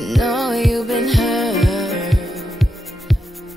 know you've been hurt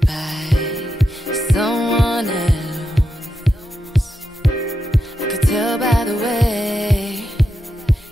by someone else. I could tell by the way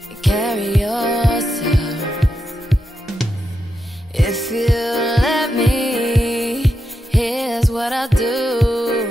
you carry yourself. If you let me, here's what I'll do.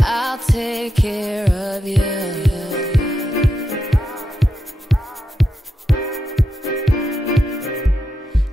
I'll take care of you.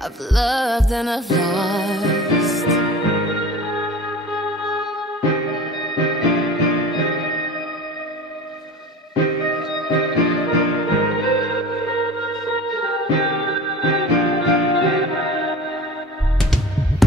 I've loved and I've lost.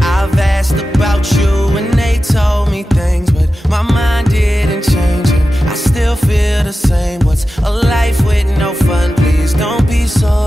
I've asked about you and they told me things, but my mind didn't change and I still feel the same. What's a life with no fun? Please don't be so